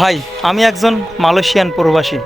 ভাই, আমি একজন মালয়েশিয়ান প্রবাসী।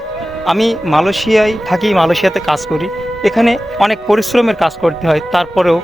আমি মালয়েশিয়ায় থাকি, মালয়েশিয়াতে কাজ করি। এখানে অনেক পরিশ্রমের কাজ করতে হয়। তারপরেও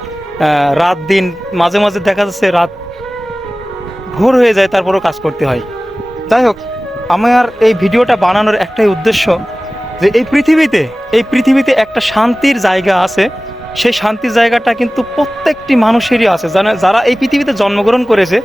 রাত দিন, মাঝে মাঝে দেখা যাচ্ছে রাত ভোর হয়ে যায়, তারপরেও কাজ করতে হয়। যাই হোক আমার এই ভিডিওটা বানানোর একটাই উদ্দেশ্য যে এই পৃথিবীতে এই পৃথিবীতে একটা শান্তির জায়গা আছে। সেই শান্তির জায়গাটা কিন্তু প্রত্যেকটি মানুষেরই আছে। যারা এই পৃথিবীতে জন্মগ্রহণ করেছে,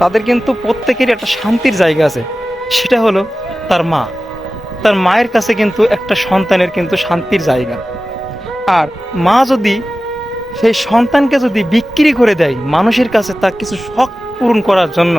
তাদের কিন্তু প্রত্যেকেরই একটা শান্তির জায়গা আছে। সেটা হলো তার মা। তার মায়ের কাছে কিন্তু একটা সন্তানের কিন্তু শান্তির জায়গা। আর মা যদি সেই সন্তানকে যদি বিক্রি করে দেয় মানুষের কাছে তার কিছু শখ পূরণ করার জন্য,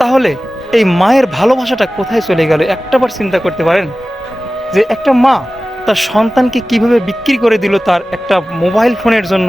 তাহলে এই মায়ের ভালোবাসাটা কোথায় চলে গেল? একটাবার চিন্তা করতে পারেন যে একটা মা তার সন্তানকে কীভাবে বিক্রি করে দিল তার একটা মোবাইল ফোনের জন্য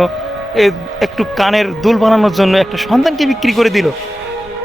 একটু কানের দুল বানানোর জন্য একটা সন্তানকে বিক্রি করে দিল।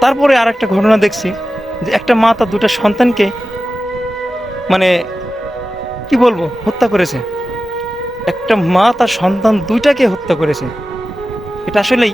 তারপরে আর একটা ঘটনা দেখছি। যে একটা মা তার দুটা সন্তানকে মানে কি বলব, হত্যা করেছে। একটা মা তার সন্তান দুইটাকে হত্যা করেছে। এটা আসলেই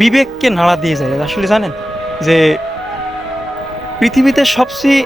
বিবেককে নাড়া দিয়ে যায়। আসলে জানেন যে পৃথিবীতে সবচেয়ে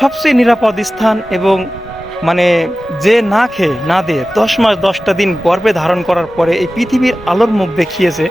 সবচেয়ে নিরাপদ স্থান এবং মানে যে না খেয়ে, না দিয়ে দশ মাস, দশটা দিন গর্ভে ধারণ করার পরে এই পৃথিবীর আলোর মুখ দেখিয়েছে,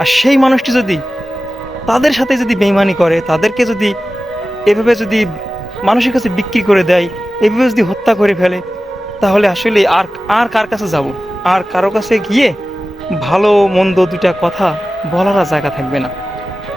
আর সেই মানুষটি যদি তাদের সাথে যদি বেইমানি করে, তাদেরকে যদি এভাবে যদি মানুষের কাছে বিক্রি করে দেয়, এভাবে যদি হত্যা করে ফেলে, তাহলে আসলে আর আর কার কাছে যাব? আর কারও কাছে গিয়ে ভালো মন্দ দুটা কথা বলার জায়গা থাকবে না।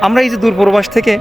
আমরা এই যে দূরপ্রবাস থেকে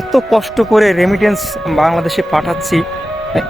এত কষ্ট করে রেমিটেন্স বাংলাদেশে পাঠাচ্ছি।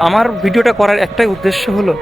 আমার ভিডিওটা করার একটাই উদ্দেশ্য হলো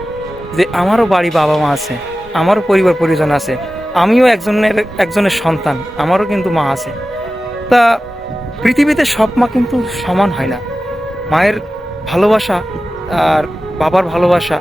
যে আমারও বাড়ি বাবা মা আছে, আমারও পরিবার পরিজন আছে, আমিও একজনের একজনের সন্তান, আমারও কিন্তু মা আছে। তা পৃথিবীতে সব মা কিন্তু সমান হয় না। মায়ের ভালোবাসা আর বাবার ভালোবাসা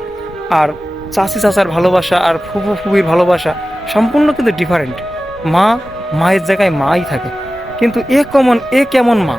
আর চাচি চাচার ভালোবাসা আর ফুফু ফুবির ভালোবাসা সম্পূর্ণ কিন্তু ডিফারেন্ট মা মায়ের জায়গায় মাই থাকে। কিন্তু এ কমন, এ কেমন মা?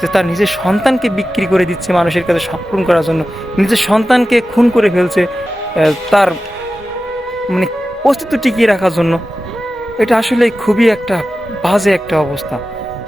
যে তার নিজের সন্তানকে বিক্রি করে দিচ্ছে মানুষের কাছে সক্ষম করার জন্য, নিজের সন্তানকে খুন করে ফেলছে তার মানে অস্তিত্ব টিকিয়ে রাখার জন্য। এটা আসলে খুবই একটা বাজে একটা অবস্থা।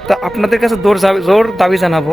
তা আপনাদের কাছে জোর জোর দাবি জানাব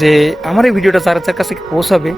যে আমার এই ভিডিওটা যার যার কাছে পৌঁছাবে,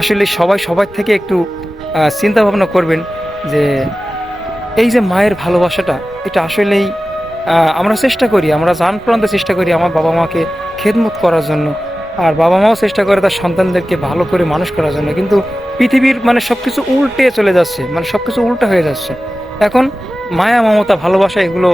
আসলে সবাই, সবার থেকে একটু চিন্তা ভাবনা করবেন যে এই যে মায়ের ভালোবাসাটা, এটা আসলেই আমরা চেষ্টা করি, আমরা জান প্রান্তে চেষ্টা করি আমার বাবা মাকে খেদমত করার জন্য, আর বাবা মাও চেষ্টা করে তার সন্তানদেরকে ভালো করে মানুষ করার জন্য, কিন্তু পৃথিবীর মানে সব কিছু উল্টে চলে যাচ্ছে মানে সব কিছু উল্টা হয়ে যাচ্ছে। এখন মায়া, মমতা, ভালোবাসা এগুলো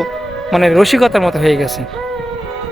মানে রসিকতার মতো হয়ে গেছে।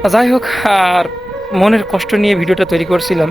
যাই হোক, আর মনের কষ্ট নিয়ে ভিডিওটা তৈরি করছিলাম।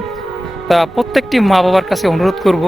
তা প্রত্যেকটি মা বাবার কাছে অনুরোধ করব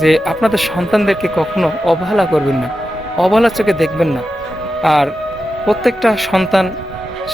যে আপনাদের সন্তানদেরকে কখনো অবহেলা করবেন না অবহেলা চোখে দেখবেন না। আর প্রত্যেকটা সন্তান,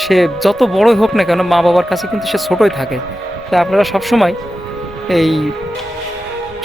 সে যত বড়ই হোক না কেন মা বাবার কাছে কিন্তু সে ছোটই থাকে। তাই আপনারা সবসময় এই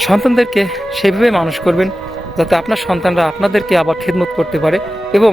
সন্তানদেরকে সেইভাবে মানুষ করবেন, যাতে আপনার সন্তানরা আপনাদেরকে আবার খেদমত করতে পারে এবং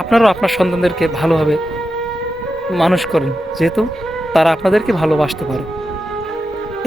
আপনারাও আপনার সন্তানদেরকে ভালোভাবে মানুষ করেন, যেহেতু তারা আপনাদেরকে ভালোবাসতে পারে।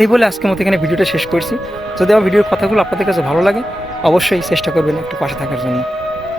এই বলে আজকে মতো এখানে ভিডিওটা শেষ করছি। যদি আমার ভিডিওর কথাগুলো আপনাদের কাছে ভালো লাগে, অবশ্যই চেষ্টা করবেন একটু পাশে থাকার জন্য।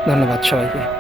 ধন্যবাদ সবাইকে।